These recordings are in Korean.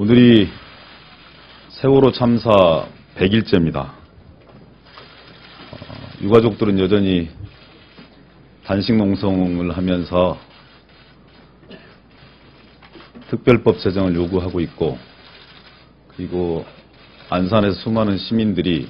오늘이 세월호 참사 100일째입니다. 어, 유가족들은 여전히 단식 농성을 하면서 특별법 제정을 요구하고 있고 그리고 안산에서 수많은 시민들이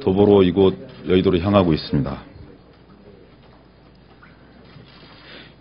도보로 이곳 여의도로 향하고 있습니다.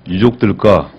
유족들과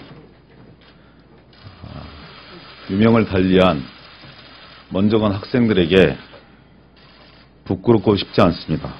유명을 달리한 먼저 간 학생들에게 부끄럽고 싶지 않습니다.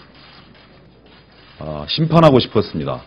아, 심판하고 싶었습니다.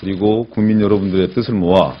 그리고 국민 여러분들의 뜻을 모아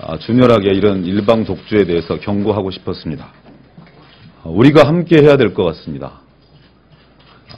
아, 준열하게 이런 일방 독주에 대해서 경고하고 싶었습니다. 아, 우리가 함께 해야 될 것 같습니다.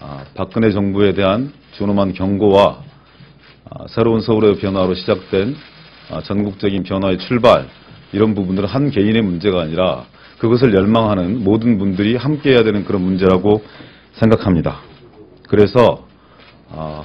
아, 박근혜 정부에 대한 준엄한 경고와 아, 새로운 서울의 변화로 시작된 아, 전국적인 변화의 출발 이런 부분들은 한 개인의 문제가 아니라 그것을 열망하는 모든 분들이 함께 해야 되는 그런 문제라고 생각합니다. 그래서 아,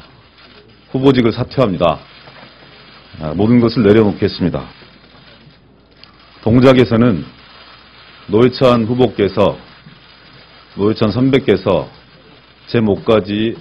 후보직을 사퇴합니다. 아, 모든 것을 내려놓겠습니다. 동작에서는 노회찬 후보께서 노회찬 선배께서 제 목까지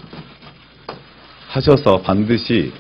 하셔서 반드시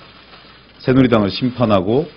새누리당을 심판하고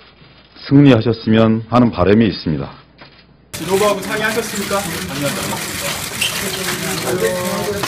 승리하셨으면 하는 바람이 있습니다. 진호부하고 상의하셨습니까?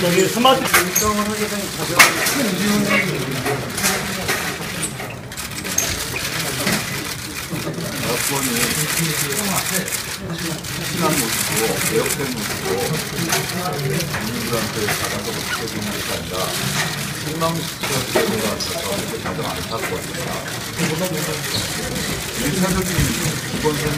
저기 스마트 여권이 신한 모습으로 개혁된 모습으로 국민들한테 받아서 지켜주는 것이 아니라 폭망시켜주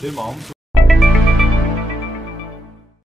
제 마음속